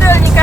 그러니까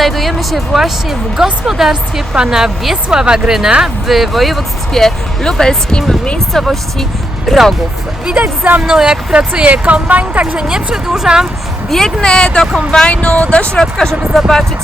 Znajdujemy się właśnie w gospodarstwie pana Wiesława Gryna w województwie lubelskim w miejscowości Rogów. Widać za mną jak pracuje kombajn, także nie przedłużam. Biegnę do kombajnu, do środka, żeby zobaczyć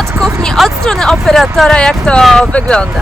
od kuchni, od strony operatora jak to wygląda.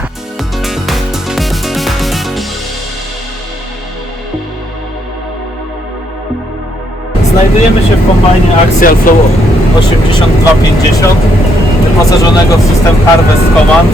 Znajdujemy się w kombajnie Axial Flow 8250 wyposażonego w system Harvest Command,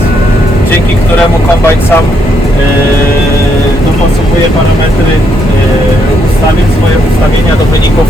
dzięki któremu kombajn sam yy, dopasowuje parametry yy, ustawień, swoje ustawienia do wyników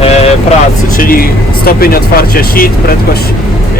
e, pracy, czyli stopień otwarcia sit, prędkość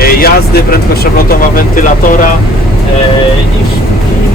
e, jazdy, prędkość obrotowa wentylatora e, i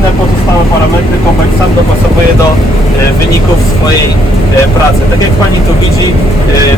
inne pozostałe parametry kombajn sam dopasowuje do e, wyników swojej e, pracy. Tak jak Pani tu widzi,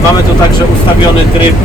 mamy tu także ustawiony tryb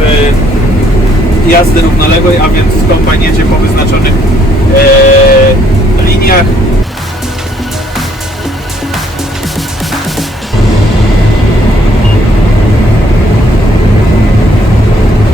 e, jazdy równoległej, a więc kombajn jedzie po wyznaczonych e, liniach.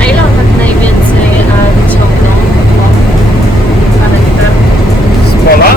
A ile on tak najwięcej wyciągnął? Ale z pola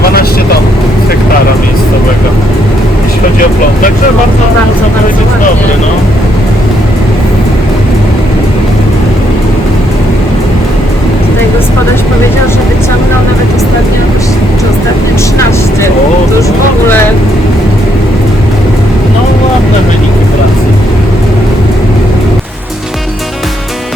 12 ton z hektara miejscowego. Jeśli chodzi o plon, także bardzo, Bardzo, bardzo ładnie. dobry. No.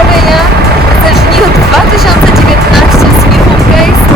Pozdrowienia ze żniw 2019 z firmą Case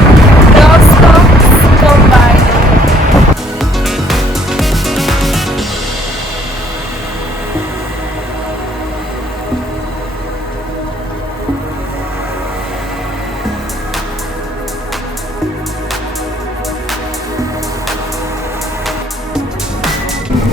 prosto z kombajnu.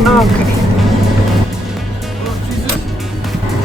Okej.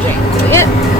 Dziękuję.